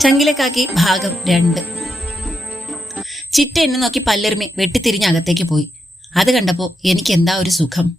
ചങ്കിലക്കാക്കി ഭാഗം രണ്ട്. ചിറ്റ എന്നെ നോക്കി പല്ലെറുമി വെട്ടിത്തിരിഞ്ഞ് അകത്തേക്ക് പോയി. അത് കണ്ടപ്പോ എനിക്ക് എന്താ ഒരു സുഖം.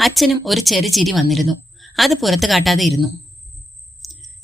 അച്ഛനും ഒരു ചെറു ചിരി വന്നിരുന്നു. അത് പുറത്തു കാട്ടാതെ ഇരുന്നു.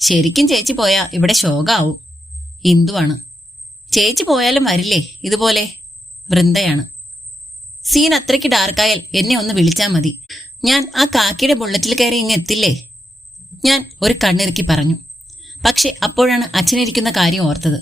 ശരിക്കും ചേച്ചി പോയാ ഇവിടെ ശോകാവും. ഇന്ദുവാണ് ചേച്ചി പോയാലും വരില്ലേ? ഇതുപോലെ വൃന്ദയാണ്. സീൻ അത്രയ്ക്ക് ഡാർക്കായാൽ എന്നെ ഒന്ന് വിളിച്ചാൽ മതി. ഞാൻ ആ കാക്കിയുടെ ബുള്ളറ്റിൽ കയറി ഇങ്ങ് എത്തില്ലേ? ഞാൻ ഒരു കണ്ണിറുക്കി പറഞ്ഞു. പക്ഷെ അപ്പോഴാണ് അച്ഛനിരിക്കുന്ന കാര്യം ഓർത്തത്.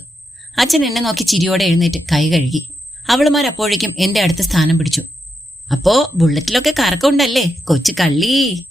അച്ഛൻ എന്നെ നോക്കി ചിരിയോടെ എഴുന്നേറ്റ് കൈ കഴുകി. അവളുമാർ അപ്പോഴേക്കും എന്റെ അടുത്ത് സ്ഥാനം പിടിച്ചു. അപ്പോ ബുള്ളറ്റിലൊക്കെ കറക്കമുണ്ടല്ലേ കൊച്ചു കള്ളി?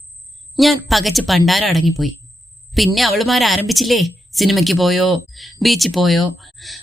ഞാൻ പകച്ച് പണ്ടാരം അടങ്ങിപ്പോയി. പിന്നെ അവളുമാർ ആരംഭിച്ചില്ലേ? സിനിമയ്ക്ക് പോയോ? ബീച്ചിൽ പോയോ?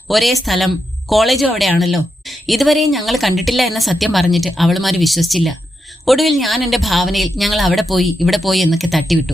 ഒരേ സ്ഥലം കോളേജും അവിടെയാണല്ലോ? ഇതുവരെയും ഞങ്ങൾ കണ്ടിട്ടില്ല എന്ന സത്യം പറഞ്ഞിട്ട് അവളുമാർ വിശ്വസിച്ചില്ല. ഒടുവിൽ ഞാൻ എന്റെ ഭാവനയിൽ ഞങ്ങൾ അവിടെ പോയി ഇവിടെ പോയി എന്നൊക്കെ തട്ടിവിട്ടു.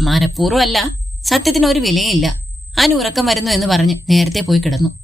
മനഃപൂർവമല്ല സത്യത്തിന് ഒരു വിലയില്ല. അനു ഉറക്കം വരുന്നു എന്ന് പറഞ്ഞ് നേരത്തെ പോയി കിടന്നു.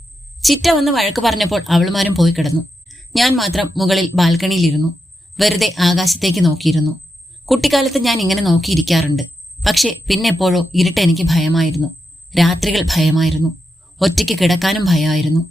ചിറ്റ വന്ന് വഴക്ക് പറഞ്ഞപ്പോൾ അവളുമാരും പോയി കിടന്നു. ഞാൻ മാത്രം മുകളിൽ ബാൽക്കണിയിലിരുന്നു. വെറുതെ ആകാശത്തേക്ക് നോക്കിയിരുന്നു. കുട്ടിക്കാലത്ത് ഞാൻ ഇങ്ങനെ നോക്കിയിരിക്കാറുണ്ട്. പക്ഷേ പിന്നെപ്പോഴോ ഇരുട്ട് എനിക്ക് ഭയമായിരുന്നു. രാത്രികൾ ഭയമായിരുന്നു. ഒറ്റയ്ക്ക് കിടക്കാനും ഭയമായിരുന്നു.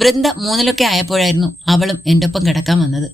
വൃന്ദ മൂന്നിലൊക്കെ ആയപ്പോഴായിരുന്നു അവളും എന്റെ ഒപ്പം കിടക്കാൻ വന്നത്.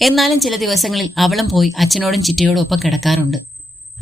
എന്നാലും ചില ദിവസങ്ങളിൽ അവളും പോയി അച്ഛനോടും ചിറ്റയോടും ഒപ്പം കിടക്കാറുണ്ട്.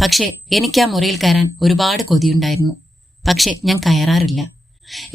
പക്ഷേ എനിക്ക് ആ മുറിയിൽ കയറാൻ ഒരുപാട് കൊതിയുണ്ടായിരുന്നു. പക്ഷേ ഞാൻ കയറാറില്ല.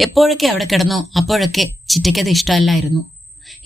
എപ്പോഴൊക്കെ അവിടെ കിടന്നോ അപ്പോഴൊക്കെ ചിറ്റയ്ക്കത് ഇഷ്ടമല്ലായിരുന്നു.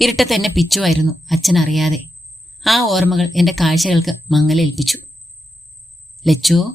ഇരുട്ടത്ത് എന്നെ പിച്ചുമായിരുന്നു അച്ഛൻ അറിയാതെ. ആ ഓർമ്മകൾ എന്റെ കാഴ്ചകൾക്ക് മങ്ങലേൽപ്പിച്ചു. ലച്ചു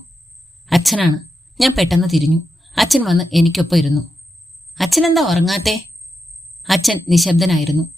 അച്ഛനാണ്. ഞാൻ പെട്ടെന്ന് തിരിഞ്ഞു. അച്ഛൻ വന്ന് എനിക്കൊപ്പം ഇരുന്നു. അച്ഛനെന്താ ഉറങ്ങാത്തെ? അച്ഛൻ നിശബ്ദനായിരുന്നു.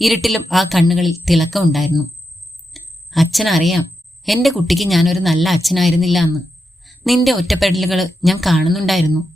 ഇരുട്ടിലും ആ കണ്ണുകളിൽ തിളക്കമുണ്ടായിരുന്നു. അച്ഛനറിയാം എന്റെ കുട്ടിക്ക് ഞാനൊരു നല്ല അച്ഛനായിരുന്നില്ല അന്ന് നിന്റെ ഒറ്റപ്പെടലുകൾ ഞാൻ കാണുന്നുണ്ടായിരുന്നു.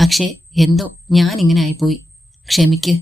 പക്ഷേ എന്തോ ഞാൻ ഇങ്ങനെ ആയിപ്പോയി ക്ഷമിക്ക്.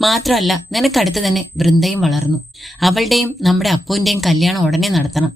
മാത്രമല്ല നിനക്കടുത്ത് തന്നെ വൃന്ദയും വളർന്നു. അവളുടെയും നമ്മുടെ അപ്പുവിന്റെയും കല്യാണം ഉടനെ നടത്തണം.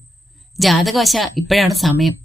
ജാതകവശ ഇപ്പോഴാണ് സമയം.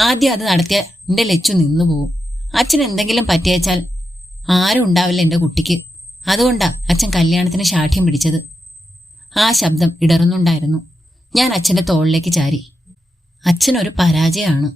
ആദ്യം അത് നടത്തിയ എന്റെ ലച്ചു നിന്നു പോവും. അച്ഛൻ എന്തെങ്കിലും പറ്റിയച്ചാൽ ആരും ഉണ്ടാവില്ല എന്റെ കുട്ടിക്ക്. അതുകൊണ്ടാ അച്ഛൻ കല്യാണത്തിന് ശാഠ്യം പിടിച്ചത്. ആ ശബ്ദം ഇടറുന്നുണ്ടായിരുന്നു. ഞാൻ അച്ഛന്റെ തോളിലേക്ക് ചാരി. അച്ഛൻ ഒരു പരാജയമാണ്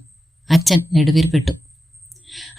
അച്ഛൻ നെടുവീർപ്പിട്ടു.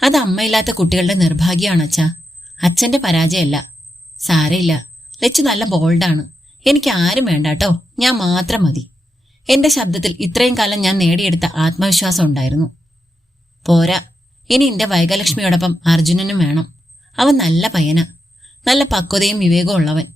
അത് അമ്മയില്ലാത്ത കുട്ടികളുടെ നിർഭാഗ്യമാണ് അച്ഛാ. അച്ഛന്റെ പരാജയമല്ല. സാരയില്ല. ലച്ചു നല്ല ബോൾഡാണ്. എനിക്ക് ആരും വേണ്ട കേട്ടോ ഞാൻ മാത്രം മതി. എന്റെ ശബ്ദത്തിൽ ഇത്രയും കാലം ഞാൻ നേടിയെടുത്ത ആത്മവിശ്വാസം ഉണ്ടായിരുന്നു. പോരാ. ഇനി എന്റെ വൈകലക്ഷ്മിയോടൊപ്പം അർജുനനും വേണം. അവൻ നല്ല പയ്യനാ. നല്ല പക്വതയും വിവേകവും ഉള്ളവൻ.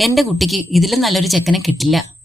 എന്റെ കുട്ടിക്ക് ഇതിലും നല്ലൊരു ചെക്കനെ കിട്ടില്ല.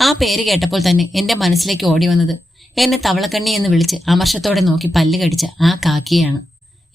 ആ പേര് കേട്ടപ്പോൾ തന്നെ എന്റെ മനസ്സിലേക്ക് ഓടി വന്നത് എന്നെ തവളക്കണ്ണി എന്ന് വിളിച്ച് അമർഷത്തോടെ നോക്കി പല്ല് കടിച്ച ആ കാക്കിയാണ്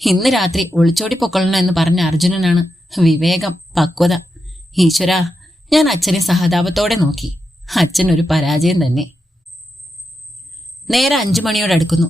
ഇന്ന് രാത്രി ഒളിച്ചോടി പൊക്കൊള്ളണം എന്ന് പറഞ്ഞ അർജുനനാണ് വിവേകം പക്വത. ഈശ്വര ഞാൻ അച്ഛനെ സഹതാപത്തോടെ നോക്കി. അച്ഛൻ ഒരു പരാജയം തന്നെ. നേരെ അഞ്ചു മണിയോട് അടുക്കുന്നു.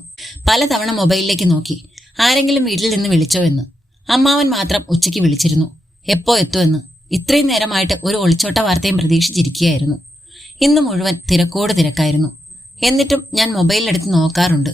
പലതവണ മൊബൈലിലേക്ക് നോക്കി. ആരെങ്കിലും വീട്ടിൽ നിന്ന് വിളിച്ചോ എന്ന്. അമ്മാവൻ മാത്രം ഉച്ചയ്ക്ക് വിളിച്ചിരുന്നു. എപ്പോ എത്തുമെന്ന്. ഇത്രയും നേരമായിട്ട് ഒരു ഒളിച്ചോട്ട വാർത്തയും പ്രതീക്ഷിച്ചിരിക്കുകയായിരുന്നു. ഇന്ന് മുഴുവൻ തിരക്കോട് തിരക്കായിരുന്നു. എന്നിട്ടും ഞാൻ മൊബൈലിലെടുത്ത് നോക്കാറുണ്ട്.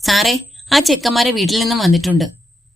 സാറേ ആ ചെക്കന്മാരെ വീട്ടിൽ നിന്നും വന്നിട്ടുണ്ട്.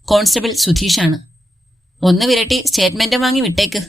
കോൺസ്റ്റബിൾ സുധീഷാണ്. ഒന്ന് വിരട്ടി സ്റ്റേറ്റ്മെന്റ് വാങ്ങി വിട്ടേക്ക്.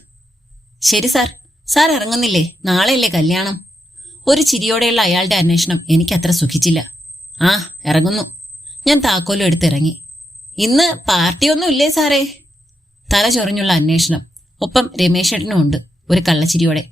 ശരി സാർ. സാർ ഇറങ്ങുന്നില്ലേ? നാളെയല്ലേ കല്യാണം? ഒരു ചിരിയോടെയുള്ള അയാളുടെ അന്വേഷണം എനിക്കത്ര സുഖിച്ചില്ല. ആ ഇറങ്ങുന്നു. ഞാൻ താക്കോലും എടുത്തിറങ്ങി ഇന്ന് പാർട്ടിയൊന്നും ഇല്ലേ സാറേ? തല ചൊറിഞ്ഞുള്ള അന്വേഷണം. ഒപ്പം രമേശേട്ടനും ഉണ്ട് ഒരു കള്ളച്ചിരിയോടെ.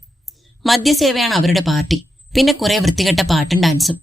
മദ്യസേവയാണ് അവരുടെ പാർട്ടി. പിന്നെ കുറെ വൃത്തികെട്ട പാട്ടും ഡാൻസും.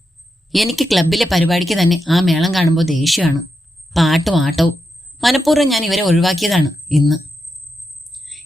എനിക്ക് ക്ലബിലെ പരിപാടിക്ക് തന്നെ ആ മേളം കാണുമ്പോൾ ദേഷ്യമാണ്. പാട്ടും ആട്ടവും. മനഃപൂർവം ഞാൻ ഇവരെ ഒഴിവാക്കിയതാണ് ഇന്ന്.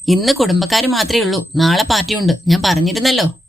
ഇന്ന് കുടുംബക്കാർ മാത്രമേ ഉള്ളൂ. നാളെ പാർട്ടിയുണ്ട്. ഞാൻ പറഞ്ഞിരുന്നല്ലോ.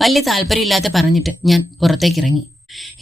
വലിയ താല്പര്യമില്ലാത്ത പറഞ്ഞിട്ട് ഞാൻ പുറത്തേക്കിറങ്ങി.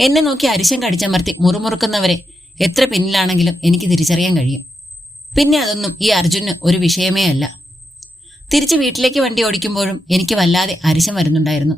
എന്നെ നോക്കി അരിശം കടിച്ചമർത്തി മുറുമുറുക്കുന്നവരെ എത്ര പിന്നിലാണെങ്കിലും എനിക്ക് തിരിച്ചറിയാൻ കഴിയും. പിന്നെ അതൊന്നും ഈ അർജുന് ഒരു വിഷയമേ അല്ല. തിരിച്ച് വീട്ടിലേക്ക് വണ്ടി ഓടിക്കുമ്പോഴും എനിക്ക് വല്ലാതെ അരിശം വരുന്നുണ്ടായിരുന്നു.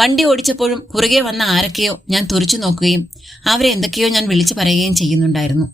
വണ്ടി ഓടിച്ചപ്പോഴും കുറുകെ വന്ന ആരൊക്കെയോ ഞാൻ തുറച്ചു നോക്കുകയും അവരെ എന്തൊക്കെയോ ഞാൻ വിളിച്ചു പറയുകയും ചെയ്യുന്നുണ്ടായിരുന്നു.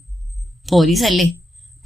പോലീസല്ലേ?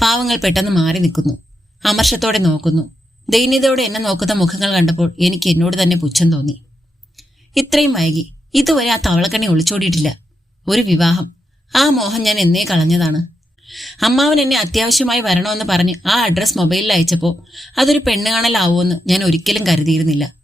പാവങ്ങൾ പെട്ടെന്ന് മാറി നിൽക്കുന്നു. അമർഷത്തോടെ നോക്കുന്നു. ദൈന്യതയോടെ എന്നെ നോക്കുന്ന മുഖങ്ങൾ കണ്ടപ്പോൾ എനിക്ക് എന്നോട് തന്നെ പുച്ഛം തോന്നി. ഇത്രയും വൈകി. ഇതുവരെ ആ തവളക്കണി ഒളിച്ചോടിയിട്ടില്ല. ഒരു വിവാഹം. ആ മോഹം ഞാൻ എന്നേ കളഞ്ഞതാണ്. അമ്മാവൻ എന്നെ അത്യാവശ്യമായി വരണമെന്ന് പറഞ്ഞ് ആ അഡ്രസ് മൊബൈലിൽ അയച്ചപ്പോൾ അതൊരു പെണ്ണ് കാണലാവുമെന്ന് ഞാൻ ഒരിക്കലും കരുതിയിരുന്നില്ല.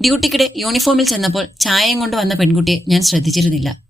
ഡ്യൂട്ടിക്കിടെ യൂണിഫോമിൽ ചെന്നപ്പോൾ ചായയും കൊണ്ട് വന്ന പെൺകുട്ടിയെ ഞാൻ ശ്രദ്ധിച്ചിരുന്നില്ല.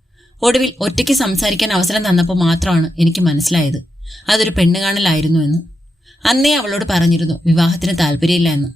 ഒടുവിൽ ഒറ്റയ്ക്ക് സംസാരിക്കാൻ അവസരം തന്നപ്പോൾ മാത്രമാണ് എനിക്ക് മനസ്സിലായത് അതൊരു പെണ്ണുകാണലായിരുന്നു എന്ന്. അന്നേ അവളോട് പറഞ്ഞിരുന്നു വിവാഹത്തിന് താല്പര്യമില്ല എന്ന്.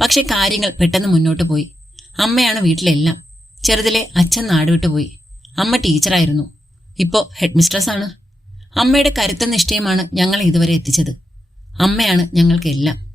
പക്ഷെ കാര്യങ്ങൾ പെട്ടെന്ന് മുന്നോട്ട് പോയി. അമ്മയാണ് വീട്ടിലെല്ലാം. ചെറുതിലെ അച്ഛൻ നാടുവിട്ടു പോയി അമ്മ ടീച്ചറായിരുന്നു ഇപ്പോൾ ഹെഡ് മിസ്ട്രസ് ആണ്. അമ്മയുടെ കരുത്ത നിഷ്ഠയമാണ് ഞങ്ങൾ ഇതുവരെ എത്തിച്ചത്. അമ്മയാണ് ഞങ്ങൾക്കെല്ലാം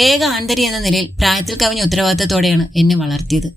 ഏക ആന്തരി എന്ന നിലയിൽ പ്രായത്തിൽ കവിഞ്ഞ ഉത്തരവാദിത്തത്തോടെയാണ് എന്നെ വളർത്തിയത്.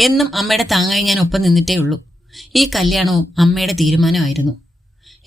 എന്നും അമ്മയുടെ താങ്ങായി ഞാൻ ഒപ്പം നിന്നിട്ടേ ഉള്ളൂ. ഈ കല്യാണവും അമ്മയുടെ തീരുമാനമായിരുന്നു.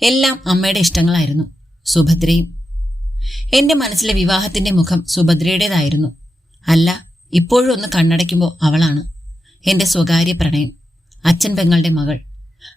എല്ലാം അമ്മയുടെ ഇഷ്ടങ്ങളായിരുന്നു. സുഭദ്രയും. എന്റെ മനസ്സിലെ വിവാഹത്തിന്റെ മുഖം സുഭദ്രയുടേതായിരുന്നു. അല്ല ഇപ്പോഴും ഒന്ന് കണ്ണടയ്ക്കുമ്പോൾ അവളാണ്. എന്റെ സ്വകാര്യ പ്രണയം. അച്ഛൻ പെങ്ങളുടെ മകൾ.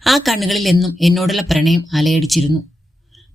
ആ കണ്ണുകളിൽ എന്നും എന്നോടുള്ള പ്രണയം അലയടിച്ചിരുന്നു.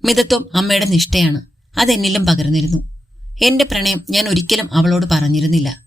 മിതത്വം അമ്മയുടെ നിഷ്ഠയാണ്. അതെന്നിലും പകർന്നിരുന്നു. എന്റെ പ്രണയം ഞാൻ ഒരിക്കലും അവളോട് പറഞ്ഞിരുന്നില്ല.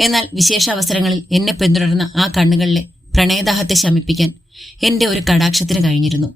എന്നാൽ വിശേഷ അവസരങ്ങളിൽ എന്നെ പിന്തുടർന്ന ആ കണ്ണുകളിലെ പ്രണയദാഹത്തെ ശമിപ്പിക്കാൻ എന്റെ ഒരു കടാക്ഷത്തിന് കഴിഞ്ഞിരുന്നു.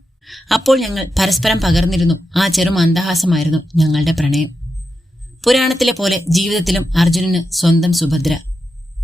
അപ്പോൾ ഞങ്ങൾ പരസ്പരം പകർന്നിരുന്നു. ആ ചെറു മന്ദഹാസമായിരുന്നു ഞങ്ങളുടെ പ്രണയം. പുരാണത്തിലെ പോലെ ജീവിതത്തിലും അർജുനന് സ്വന്തം സുഭദ്ര.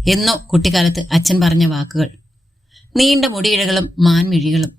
എന്നോ കുട്ടിക്കാലത്ത് അച്ഛൻ പറഞ്ഞ വാക്കുകൾ. നീണ്ട മുടിയിഴകളും മാൻമിഴികളും.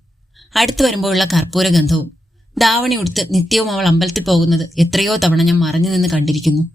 അടുത്തു വരുമ്പോഴുള്ള കർപ്പൂരഗന്ധവും. ദാവണി ഉടുത്ത് നിത്യവും അവൾ അമ്പലത്തിൽ പോകുന്നത് എത്രയോ തവണ ഞാൻ മറഞ്ഞു നിന്ന് കണ്ടിരിക്കുന്നു.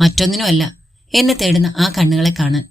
മറ്റൊന്നിനുമല്ല എന്നെ തേടുന്ന ആ കണ്ണുകളെ കാണാൻ.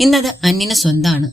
ഇന്നത് അന്യന് സ്വന്തമാണ്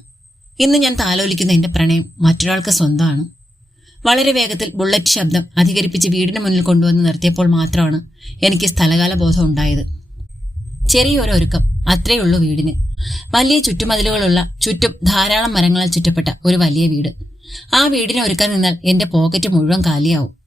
ഇന്ന് ഞാൻ താലോലിക്കുന്ന എന്റെ പ്രണയം മറ്റൊരാൾക്ക് സ്വന്തമാണ് വളരെ വേഗത്തിൽ ബുള്ളറ്റ് ശബ്ദം അധികരിപ്പിച്ച് വീടിന് മുന്നിൽ കൊണ്ടുവന്ന് നിർത്തിയപ്പോൾ മാത്രമാണ് എനിക്ക് സ്ഥലകാല ബോധം ഉണ്ടായത്. ചെറിയൊരു ഒരുക്കം അത്രയുള്ളൂ വീടിന്. വലിയ ചുറ്റുമതിലുകളുള്ള ചുറ്റും ധാരാളം മരങ്ങളാൽ ചുറ്റപ്പെട്ട ഒരു വലിയ വീട്. ആ വീടിനെ ഒരുക്കാൻ നിന്നാൽ എന്റെ പോക്കറ്റ് മുഴുവൻ കാലിയാവും.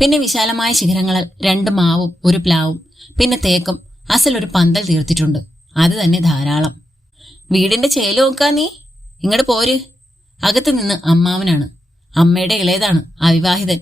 പിന്നെ വിശാലമായ ശിഖരങ്ങളിൽ രണ്ട് മാവും ഒരു പ്ലാവും പിന്നെ തേക്കും അസൽ ഒരു പന്തൽ തീർത്തിട്ടുണ്ട്. അത് തന്നെ ധാരാളം. വീടിന്റെ ചേൽ നോക്കാ നീ. ഇങ്ങോട്ട് പോര്. അകത്ത് നിന്ന് അമ്മാവനാണ്. അമ്മയുടെ ഇളയതാണ് അവിവാഹിതൻ.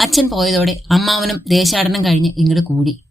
അച്ഛൻ പോയതോടെ അമ്മാവനും ദേശാടനം കഴിഞ്ഞ് ഇങ്ങോട്ട് കൂടി.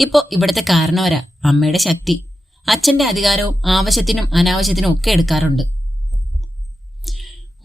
ഇപ്പോ ഇവിടുത്തെ കാരണവരാ അമ്മയുടെ ശക്തി. അച്ഛന്റെ അധികാരവും ആവശ്യത്തിനും അനാവശ്യത്തിനും ഒക്കെ എടുക്കാറുണ്ട്.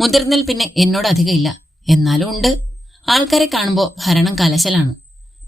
മുതിർന്നൽ പിന്നെ എന്നോട് അധികം ഇല്ല. എന്നാലും ഉണ്ട്. ആൾക്കാരെ കാണുമ്പോൾ ഭരണം കലശലാണ്.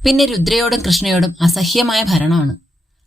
പിന്നെ രുദ്രയോടും കൃഷ്ണയോടും അസഹ്യമായ ഭരണമാണ്.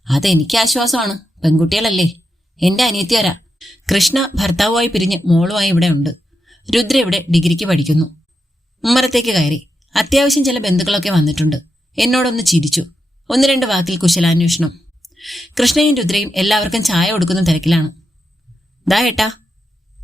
അതെനിക്ക് ആശ്വാസമാണ്. പെൺകുട്ടികളല്ലേ. എന്റെ അനിയത്തി വരാ കൃഷ്ണ ഭർത്താവുമായി പിരിഞ്ഞ് മോളുമായി ഇവിടെ ഉണ്ട്. രുദ്ര ഇവിടെ ഡിഗ്രിക്ക് പഠിക്കുന്നു. ഉമ്മറത്തേക്ക് കയറി. അത്യാവശ്യം ചില ബന്ധുക്കളൊക്കെ വന്നിട്ടുണ്ട്. എന്നോടൊന്ന് ചിരിച്ചു. ഒന്ന് രണ്ട് വാക്കിൽ കുശലാന്വേഷണം. കൃഷ്ണയും രുദ്രയും എല്ലാവർക്കും ചായ കൊടുക്കുന്ന തിരക്കിലാണ്. ദാ ഏട്ടാ.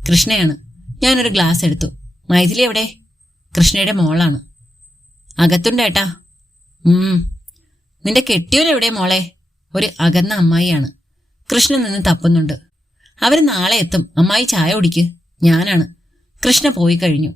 കൃഷ്ണയാണ്. ഞാനൊരു ഗ്ലാസ് എടുത്തു. മൈഥിലി എവിടെ? കൃഷ്ണയുടെ മോളാണ്. അകത്തുണ്ടേട്ടാ ഉം. നിന്റെ കെട്ടിയോൻ എവിടെ മോളെ? ഒരു അകന്ന അമ്മായിയാണ്. കൃഷ്ണൻ നിന്ന് തപ്പുന്നുണ്ട്. അവർ നാളെ എത്തും. അമ്മായി ചായ കുടിക്ക്. ഞാനാണ്. കൃഷ്ണ പോയി കഴിഞ്ഞു.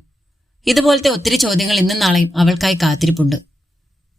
ഇതുപോലത്തെ ഒത്തിരി ചോദ്യങ്ങൾ ഇന്നും നാളെയും അവൾക്കായി കാത്തിരിപ്പുണ്ട്.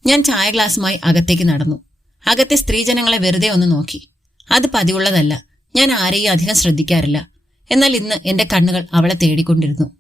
ഞാൻ ചായ ഗ്ലാസുമായി അകത്തേക്ക് നടന്നു. അകത്തെ സ്ത്രീജനങ്ങളെ വെറുതെ ഒന്ന് നോക്കി. അത് പതിവുള്ളതല്ല. ഞാൻ ആരെയും അധികം ശ്രദ്ധിക്കാറില്ല. എന്നാൽ ഇന്ന് എന്റെ കണ്ണുകൾ അവളെ തേടിക്കൊണ്ടിരുന്നു.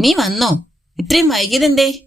നീ വന്നോ? ഇത്രയും വൈകിയതെന്തേ?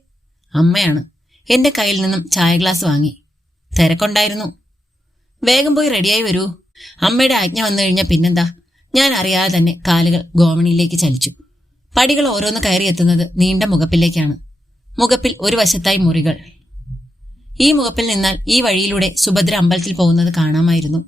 അമ്മയാണ്. എന്റെ കയ്യിൽ നിന്നും ചായ ഗ്ലാസ് വാങ്ങി. തിരക്കൊണ്ടായിരുന്നു. വേഗം പോയി റെഡിയായി വരൂ. അമ്മയുടെ ആജ്ഞ വന്നു കഴിഞ്ഞാൽ പിന്നെന്താ? ഞാൻ അറിയാതെ തന്നെ കാലുകൾ ഗോവണിയിലേക്ക് ചലിച്ചു. പടികൾ ഓരോന്ന് കയറിയെത്തുന്നത് നീണ്ട മുഖപ്പിലേക്കാണ്. മുഖപ്പിൽ ഒരു വശത്തായി മുറികൾ. ഈ മുഖപ്പിൽ നിന്നാൽ ഈ വഴിയിലൂടെ സുഭദ്ര അമ്പലത്തിൽ പോകുന്നത് കാണാമായിരുന്നു.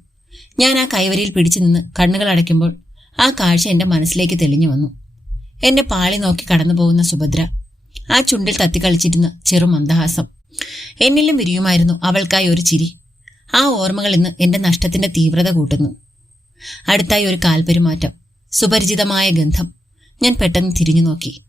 ഞാൻ ആ കൈവരിയിൽ പിടിച്ചു നിന്ന് കണ്ണുകൾ അടയ്ക്കുമ്പോൾ ആ കാഴ്ച എന്റെ മനസ്സിലേക്ക് തെളിഞ്ഞു വന്നു. എന്നെ പാളി നോക്കി കടന്നു പോകുന്ന സുഭദ്ര. ആ ചുണ്ടിൽ തത്തിക്കളിച്ചിരുന്ന ചെറു മന്ദഹാസം എന്നിലും വിരിയുമായിരുന്നു അവൾക്കായി ഒരു ചിരി. ആ ഓർമ്മകൾ ഇന്ന് എന്റെ നഷ്ടത്തിന്റെ തീവ്രത കൂട്ടുന്നു. അടുത്തായി ഒരു കാൽപെരുമാറ്റം. സുപരിചിതമായ ഗന്ധം. ഞാൻ പെട്ടെന്ന് തിരിഞ്ഞു നോക്കി.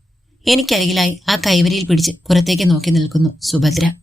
എനിക്കരികിലായി ആ കൈവരിയിൽ പിടിച്ച് പുറത്തേക്ക് നോക്കി നിൽക്കുന്നു സുഭദ്ര.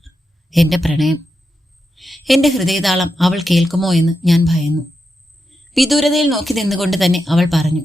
എന്റെ പ്രണയം. എന്റെ ഹൃദയതാളം അവൾ കേൾക്കുമോ എന്ന് ഞാൻ ഭയന്നു. വിദൂരതയിൽ നോക്കി നിന്നുകൊണ്ട് തന്നെ അവൾ പറഞ്ഞു.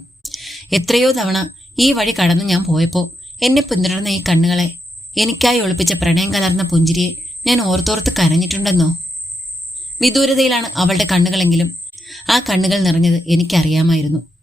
എത്രയോ തവണ ഈ വഴി കടന്നു ഞാൻ പോയപ്പോ എന്നെ പിന്തുടർന്ന ഈ കണ്ണുകളെ എനിക്കായി ഒളിപ്പിച്ച പ്രണയം കലർന്ന പുഞ്ചിരിയെ ഞാൻ ഓർത്തോർത്ത് കരഞ്ഞിട്ടുണ്ടെന്നോ? വിദൂരതയിലാണ് അവളുടെ കണ്ണുകളെങ്കിലും ആ കണ്ണുകൾ നിറഞ്ഞത് എനിക്കറിയാമായിരുന്നു.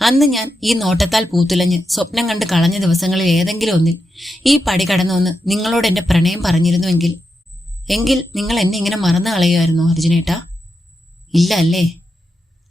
അന്ന് ഞാൻ ഈ നോട്ടത്താൽ പൂത്തുലഞ്ഞ് സ്വപ്നം കണ്ട് കളഞ്ഞ ദിവസങ്ങളിൽ ഏതെങ്കിലും ഒന്നിൽ ഈ പടി കടന്നു വന്ന് നിങ്ങളോട് എന്റെ പ്രണയം പറഞ്ഞിരുന്നുവെങ്കിൽ എങ്കിൽ നിങ്ങൾ എന്നെ ഇങ്ങനെ മറന്നു കളയുമായിരുന്നു അർജുനേട്ടാ? ഇല്ല അല്ലേ?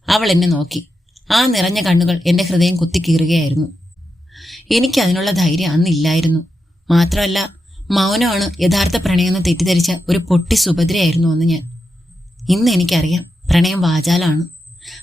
അവൾ എന്നെ നോക്കി. ആ നിറഞ്ഞ കണ്ണുകൾ എന്റെ ഹൃദയം കുത്തിക്കീറുകയായിരുന്നു എനിക്ക് അതിനുള്ള ധൈര്യം അന്നില്ലായിരുന്നു. മാത്രമല്ല മൗനമാണ് യഥാർത്ഥ പ്രണയമെന്ന് തെറ്റിദ്ധരിച്ച ഒരു പൊട്ടി സുഭദ്രയായിരുന്നു അന്ന് ഞാൻ. ഇന്ന് എനിക്കറിയാം പ്രണയം വാചാലാണ്.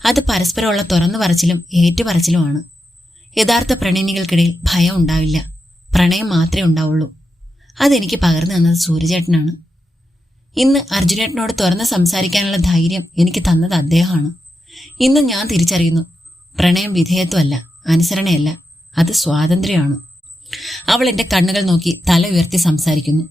അത് പരസ്പരമുള്ള തുറന്നു പറച്ചിലും ഏറ്റുപറച്ചിലുമാണ്. യഥാർത്ഥ പ്രണയിനികൾക്കിടയിൽ ഭയം ഉണ്ടാവില്ല. പ്രണയം മാത്രമേ ഉണ്ടാവുള്ളൂ. അതെനിക്ക് പകർന്നു തന്നത് സൂര്യചേട്ടനാണ്. ഇന്ന് അർജുനേട്ടനോട് തുറന്ന് സംസാരിക്കാനുള്ള ധൈര്യം എനിക്ക് തന്നത് അദ്ദേഹമാണ്. ഇന്ന് ഞാൻ തിരിച്ചറിയുന്നു. പ്രണയം വിധേയത്വമല്ല അനുസരണയല്ല അത് സ്വാതന്ത്ര്യമാണ്. അവൾ എന്റെ കണ്ണുകൾ നോക്കി തല ഉയർത്തി സംസാരിക്കുന്നു.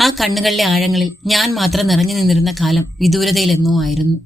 ആ കണ്ണുകളിലെ ആഴങ്ങളിൽ ഞാൻ മാത്രം നിറഞ്ഞു നിന്നിരുന്ന കാലം വിദൂരതയിലെന്നോ ആയിരുന്നു.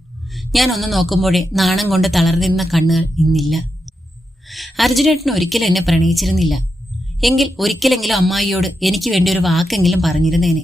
ഞാൻ ഒന്ന് നോക്കുമ്പോഴേ നാണം കൊണ്ട് തളർന്നിരുന്ന കണ്ണുകൾ ഇന്നില്ല. അർജുനേട്ടൻ ഒരിക്കലും എന്നെ പ്രണയിച്ചിരുന്നില്ല. എങ്കിൽ ഒരിക്കലെങ്കിലും അമ്മായിയോട് എനിക്ക് വേണ്ടി ഒരു വാക്കെങ്കിലും പറഞ്ഞിരുന്നേനെ.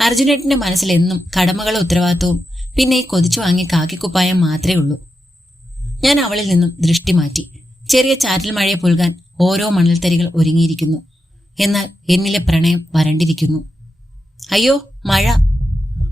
അർജുനേട്ടന്റെ മനസ്സിൽ എന്നും കടമകളും ഉത്തരവാദിത്വവും പിന്നെ ഈ കൊതിച്ചു വാങ്ങിയ കാക്കിക്കുപ്പായം മാത്രമേ ഉള്ളൂ. ഞാൻ അവളിൽ നിന്നും ദൃഷ്ടി മാറ്റി. ചെറിയ ചാറ്റൽ മഴയെ പുൽകാൻ ഓരോ മണൽത്തരികൾ ഒരുങ്ങിയിരിക്കുന്നു. എന്നാൽ എന്നിലെ പ്രണയം വരണ്ടിരിക്കുന്നു. അയ്യോ മഴ.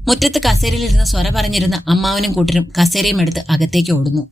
മുറ്റത്ത് കസേരയിലിരുന്ന് സ്വര പറഞ്ഞിരുന്ന അമ്മാവനും കൂട്ടരും കസേരയും എടുത്ത് അകത്തേക്ക് ഓടുന്നു.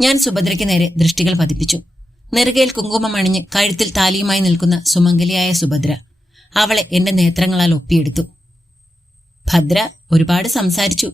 ഞാൻ സുഭദ്രയ്ക്ക് നേരെ ദൃഷ്ടികൾ പതിപ്പിച്ചു. നെറുകയിൽ കുങ്കുമം അണിഞ്ഞ് കഴുത്തിൽ താലിയുമായി നിൽക്കുന്ന സുമംഗലിയായ സുഭദ്ര അവളെ എന്റെ നേത്രങ്ങളാൽ ഒപ്പിയെടുത്തു. ഭദ്ര ഒരുപാട് സംസാരിച്ചു.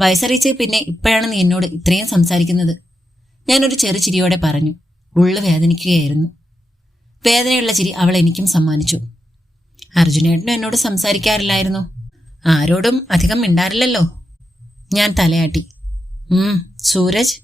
വയസ്സറിയിച്ച് പിന്നെ ഇപ്പോഴാണ് നീ എന്നോട് ഇത്രയും സംസാരിക്കുന്നത്? ഞാനൊരു ചെറു ചിരിയോടെ പറഞ്ഞു ഉള്ളു വേദനിക്കുകയായിരുന്നു. വേദനയുള്ള ചിരി അവൾ എനിക്കും സമ്മാനിച്ചു. അർജുനേട്ടനും എന്നോട് സംസാരിക്കാറില്ലായിരുന്നു. ആരോടും അധികം മിണ്ടാറില്ലല്ലോ. ഞാൻ തലയാട്ടി. സൂരജ്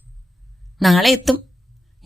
നാളെ എത്തും.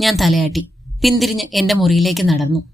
ഞാൻ തലയാട്ടി. പിന്തിരിഞ്ഞ് എന്റെ മുറിയിലേക്ക് നടന്നു.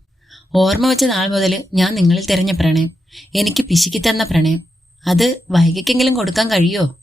ഓർമ്മ വെച്ച നാൾ മുതൽ ഞാൻ നിങ്ങളിൽ തിരഞ്ഞ പ്രണയം എനിക്ക് പിശുക്കി തന്ന പ്രണയം അത് വൈകിക്കെങ്കിലും കൊടുക്കാൻ കഴിയോ?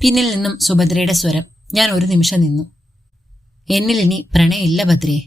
പിന്നിൽ നിന്നും സുഭദ്രയുടെ സ്വരം ഞാൻ ഒരു നിമിഷം നിന്നു. എന്നിൽ ഇനി പ്രണയമില്ല ഭദ്രയെ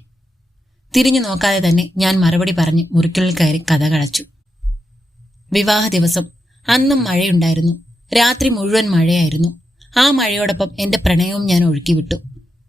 തിരിഞ്ഞു നോക്കാതെ തന്നെ ഞാൻ മറുപടി പറഞ്ഞ് മുറിക്കുള്ളിൽ കയറി കഥ കടച്ചു. വിവാഹ ദിവസം അന്നും മഴയുണ്ടായിരുന്നു. രാത്രി മുഴുവൻ മഴയായിരുന്നു. ആ മഴയോടൊപ്പം എന്റെ പ്രണയവും ഞാൻ ഒഴുക്കിവിട്ടു.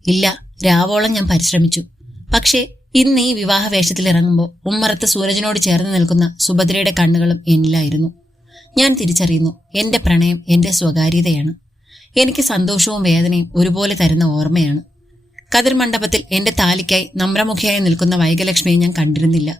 ഇല്ല രാവോളം ഞാൻ പരിശ്രമിച്ചു. പക്ഷേ ഇന്ന് ഈ വിവാഹ വേഷത്തിൽ ഇറങ്ങുമ്പോൾ ഉമ്മറത്ത് സൂരജിനോട് ചേർന്ന് നിൽക്കുന്ന സുഭദ്രയുടെ കണ്ണുകളും എന്നിലായിരുന്നു. ഞാൻ തിരിച്ചറിയുന്നു എന്റെ പ്രണയം എന്റെ സ്വകാര്യതയാണ്. എനിക്ക് സന്തോഷവും വേദനയും ഒരുപോലെ തരുന്ന ഓർമ്മയാണ്. കതിർ മണ്ഡപത്തിൽ എന്റെ താലിക്കായി നമ്രമുഖിയായി നിൽക്കുന്ന വൈകലക്ഷ്മിയെ ഞാൻ കണ്ടിരുന്നില്ല.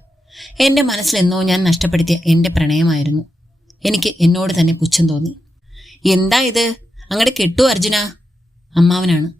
എന്റെ മനസ്സിലെന്നോ ഞാൻ നഷ്ടപ്പെടുത്തിയ എന്റെ പ്രണയമായിരുന്നു. എനിക്ക് എന്നോട് തന്നെ പുച്ഛം തോന്നി. എന്താ ഇത്? അങ്ങടെ കെട്ടു അർജുന. അമ്മാവനാണ്.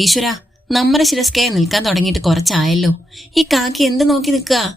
ഈശ്വര നമ്മുടെ ശിരസ്കയെ നിൽക്കാൻ തുടങ്ങിയിട്ട് കുറച്ചായല്ലോ. ഈ കാക്കി എന്ത് നോക്കി നിൽക്കുക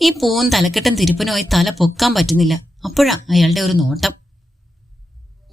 ഈ പൂവും തലക്കെട്ടും തിരുപ്പനുമായി തല പൊക്കാൻ പറ്റുന്നില്ല. അപ്പോഴാ അയാളുടെ ഒരു നോട്ടം.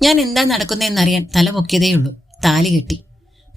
ഞാൻ എന്താ നടക്കുന്നതെന്നറിയാൻ തല പൊക്കിയതേയുള്ളൂ. താലി കെട്ടി.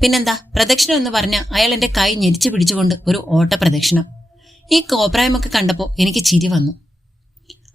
പിന്നെന്താ പ്രദക്ഷിണം എന്ന് പറഞ്ഞ അയാൾ എന്റെ കൈ ഞെരിച്ചു പിടിച്ചുകൊണ്ട് ഒരു ഓട്ട പ്രദക്ഷിണം ഈ കോപ്രായമൊക്കെ കണ്ടപ്പോൾ എനിക്ക് ചിരി വന്നു.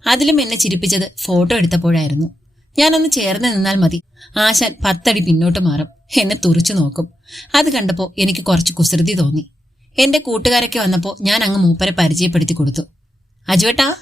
അതിലും എന്നെ ചിരിപ്പിച്ചത് ഫോട്ടോ എടുത്തപ്പോഴായിരുന്നു. ഞാനൊന്ന് ചേർന്ന് നിന്നാൽ മതി. ആശാൻ പത്തടി പിന്നോട്ട് മാറും. എന്നെ തുറച്ചു നോക്കും. അത് കണ്ടപ്പോൾ എനിക്ക് കുറച്ച് കുസൃതി തോന്നി. എന്റെ കൂട്ടുകാരൊക്കെ വന്നപ്പോൾ ഞാൻ അങ്ങ് മൂപ്പരെ പരിചയപ്പെടുത്തി കൊടുത്തു. അജുവേട്ടാ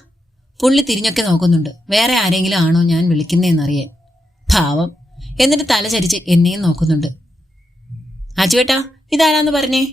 പുള്ളി തിരിഞ്ഞൊക്കെ നോക്കുന്നുണ്ട്. വേറെ ആരെങ്കിലും ആണോ ഞാൻ വിളിക്കുന്നതെന്നറിയാൻ ഭാവം എന്നിട്ട് തലചരിച്ച് എന്നെയും നോക്കുന്നുണ്ട്. അജുവേട്ടാ ഇതാരാന്ന് പറഞ്ഞേ?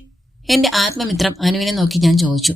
എന്റെ ആത്മമിത്രം അനുവിനെ നോക്കി ഞാൻ ചോദിച്ചു.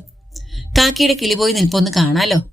കാക്കിയുടെ കിളിപോയി നിൽപ്പൊന്ന് കാണാലോ?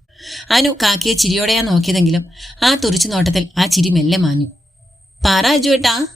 അനു കാക്കിയെ ചിരിയോടെയാ നോക്കിയതെങ്കിലും ആ തുറിച്ചു നോട്ടത്തിൽ ആ ചിരി മെല്ലെ മാഞ്ഞു. പാറ അജുവേട്ടാ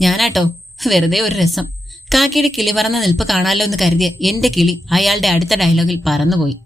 ഞാനാട്ടോ വെറുതെ ഒരു രസം. കാക്കിയുടെ കിളി പറന്ന നിൽപ്പ് കാണാലോ എന്ന് കരുതിയ എന്റെ കിളി അയാളുടെ അടുത്ത ഡയലോഗിൽ പറന്നുപോയി.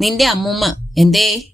നിന്റെ അമ്മൂമ്മ എന്തേ?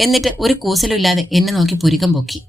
എന്നിട്ട് ഒരു കൂസലുമില്ലാതെ എന്നെ നോക്കി പുരികം പൊക്കി.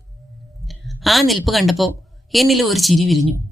ആ നിൽപ്പ് കണ്ടപ്പോ എന്നിൽ ഒരു ചിരി വിരിഞ്ഞു.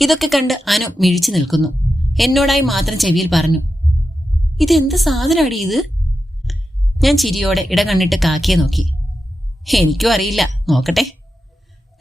ഇതൊക്കെ കണ്ട് അനു മിഴിച്ചു നിൽക്കുന്നു. എന്നോടായി മാത്രം ചെവിയിൽ പറഞ്ഞു ഇതെന്ത് സാധനമാടി ഇത്? ഞാൻ ചിരിയോടെ ഇട കണ്ണിട്ട് കാക്കിയെ നോക്കി. എനിക്കും അറിയില്ല. നോക്കട്ടെ.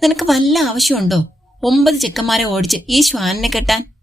നിനക്ക് വല്ല ആവശ്യമുണ്ടോ? ഒമ്പത് ചെക്കന്മാരെ ഓടിച്ച് ഈ ശ്വാനിനെ കെട്ടാൻ?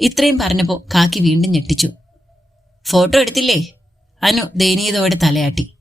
ഇത്രയും പറഞ്ഞപ്പോ കാക്കി വീണ്ടും ഞെട്ടിച്ചു. ഫോട്ടോ എടുത്തില്ലേ? അനു ദയനീയതയോടെ തലയാട്ടി.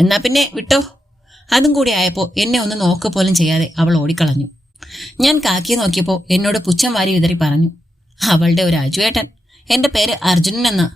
എന്നാ പിന്നെ വിട്ടോ. അതും കൂടി ആയപ്പോ എന്നെ ഒന്ന് നോക്ക് പോലും ചെയ്യാതെ അവൾ ഓടിക്കളഞ്ഞു. ഞാൻ കാക്കി നോക്കിയപ്പോൾ എന്നോട് പുച്ഛം വാരി വിതറി പറഞ്ഞു അവളുടെ ഒരു അജുവേട്ടൻ. എന്റെ പേര് അർജുനൻ എന്ന.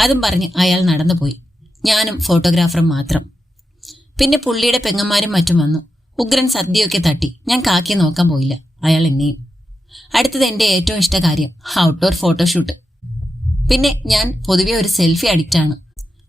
അതും പറഞ്ഞ് അയാൾ നടന്നുപോയി. ഞാനും ഫോട്ടോഗ്രാഫറും മാത്രം. പിന്നെ പുള്ളിയുടെ പെങ്ങന്മാരും മറ്റും വന്നു. ഉഗ്രൻ സദ്യയൊക്കെ തട്ടി. ഞാൻ കാക്കി നോക്കാൻ പോയില്ല. അയാൾ എന്നെയും. അടുത്തത് എന്റെ ഏറ്റവും ഇഷ്ട കാര്യം ഔട്ട്ഡോർ ഫോട്ടോഷൂട്ട് പിന്നെ ഞാൻ പൊതുവെ ഒരു സെൽഫി അഡിക്റ്റാണ്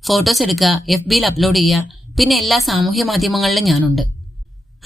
ഫോട്ടോസ് എടുക്കുക എഫ് ബിയിൽ അപ്ലോഡ് ചെയ്യുക പിന്നെ എല്ലാ സാമൂഹ്യ മാധ്യമങ്ങളിലും ഞാനുണ്ട്.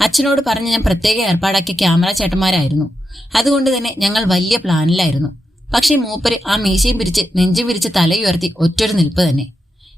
അച്ഛനോട് പറഞ്ഞ് ഞാൻ പ്രത്യേക ഏർപ്പാടാക്കിയ ക്യാമറ ചേട്ടന്മാരായിരുന്നു. അതുകൊണ്ട് തന്നെ ഞങ്ങൾ വലിയ പ്ലാനിലായിരുന്നു. പക്ഷേ മൂപ്പര് ആ മീശയും പിരിച്ച് നെഞ്ചും പിരിച്ച് തലയുയർത്തി ഒറ്റൊരു നിൽപ്പ് തന്നെ.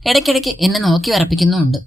ഇടയ്ക്കിടയ്ക്ക് എന്നെ നോക്കി വറപ്പിക്കുന്നുമുണ്ട്.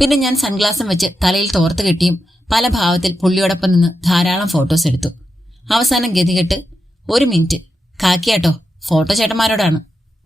പിന്നെ ഞാൻ സൺഗ്ലാസും വെച്ച് തലയിൽ തോർത്ത് കെട്ടിയും പല ഭാവത്തിൽ പുള്ളിയോടൊപ്പം നിന്ന് ധാരാളം ഫോട്ടോസ് എടുത്തു. അവസാനം ഗതികെട്ട് ഒരു മിനിറ്റ് കാക്കിയാട്ടോ ഫോട്ടോ ചേട്ടന്മാരോടാണ്.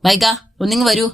വൈക ഒന്നിങ് വരൂ.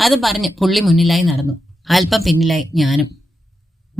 അത് പറഞ്ഞ് പുള്ളി മുന്നിലായി നടന്നു. അല്പം പിന്നിലായി ഞാനും.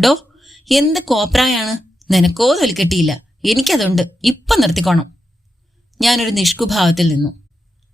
ഡോ എന്ത് കോപ്രായാണ്? നിനക്കോ തൊലിക്കെട്ടിയില്ല. എനിക്കതുണ്ട്. ഇപ്പം നിർത്തിക്കോണം. ഞാനൊരു നിഷ്കുഭാവത്തിൽ നിന്നു.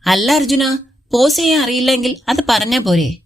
അല്ല അർജുന പോസ് ചെയ്യാൻ അറിയില്ലെങ്കിൽ അത് പറഞ്ഞാ പോരെ?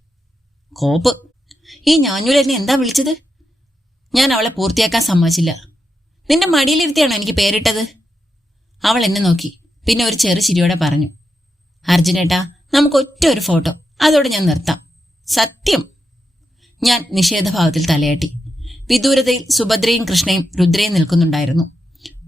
കോപ്പ്. ഈ ഞാഞ്ഞൂല എന്നെ എന്താ വിളിച്ചത്? ഞാൻ അവളെ പൂർത്തിയാക്കാൻ സമ്മതിച്ചില്ല. നിന്റെ മടിയിലിരുത്തിയാണോ എനിക്ക് പേരിട്ടത്? അവൾ എന്നെ നോക്കി. പിന്നെ ഒരു ചെറു ചിരിയോടെ പറഞ്ഞു. അർജുനേട്ടാ നമുക്ക് ഒറ്റ ഒരു ഫോട്ടോ. അതോടെ ഞാൻ നിർത്താം. സത്യം. ഞാൻ നിഷേധഭാവത്തിൽ തലയാട്ടി. വിദൂരതയിൽ സുഭദ്രയും കൃഷ്ണയും രുദ്രയും നിൽക്കുന്നുണ്ടായിരുന്നു.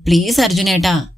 പ്ലീസ് അർജുനേട്ടാ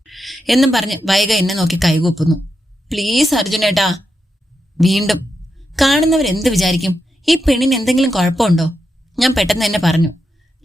എന്നും പറഞ്ഞ് വൈക എന്നെ നോക്കി കൈകൂപ്പുന്നു. പ്ലീസ് അർജുനേട്ടാ വീണ്ടും. കാണുന്നവർ എന്ത് വിചാരിക്കും? ഈ പെണ്ണിന് എന്തെങ്കിലും കുഴപ്പമുണ്ടോ? ഞാൻ പെട്ടെന്ന് തന്നെ പറഞ്ഞു.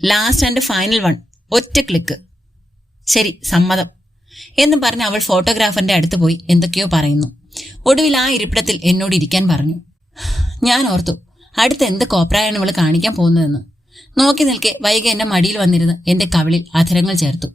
ലാസ്റ്റ് ആൻഡ് ഫൈനൽ വൺ ഒറ്റ ക്ലിക്ക് ശരി സമ്മതം എന്നും പറഞ്ഞ് അവൾ ഫോട്ടോഗ്രാഫറിന്റെ അടുത്ത് പോയി എന്തൊക്കെയോ പറയുന്നു. ഒടുവിൽ ആ ഇരിപ്പിടത്തിൽ എന്നോട് ഇരിക്കാൻ പറഞ്ഞു. ഞാൻ ഓർത്തു അടുത്ത് എന്ത് കോപ്രായാണ് ഇവൾ കാണിക്കാൻ പോകുന്നതെന്ന്? നോക്കി നിൽക്കെ വൈകി എന്റെ മടിയിൽ വന്നിരുന്ന് എന്റെ കവിളിൽ അധരങ്ങൾ ചേർത്തു.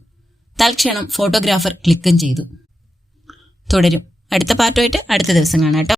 തൽക്ഷണം ഫോട്ടോഗ്രാഫർ ക്ലിക്കും ചെയ്തു. തുടരും. അടുത്ത പാർട്ടുമായിട്ട് അടുത്ത ദിവസം കാണാം